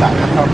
sẵn ăn không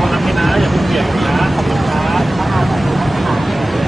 con ăn cái ná và cũng kiểu ná không. Ná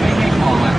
mấy cái màu à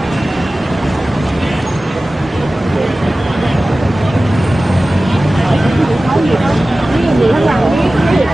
Hãy subscribe cho kênh Ghiền Mì Gõ Để không bỏ lỡ những video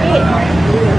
hấp dẫn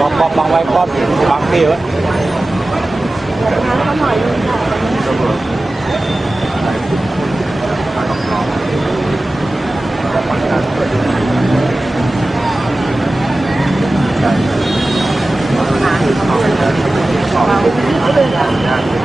bọc bọc bằng vai con bằng kia ấy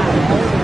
Thank you.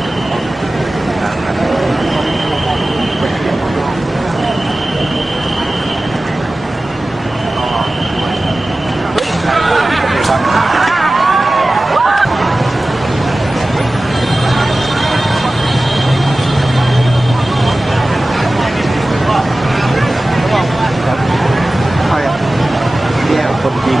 คนริง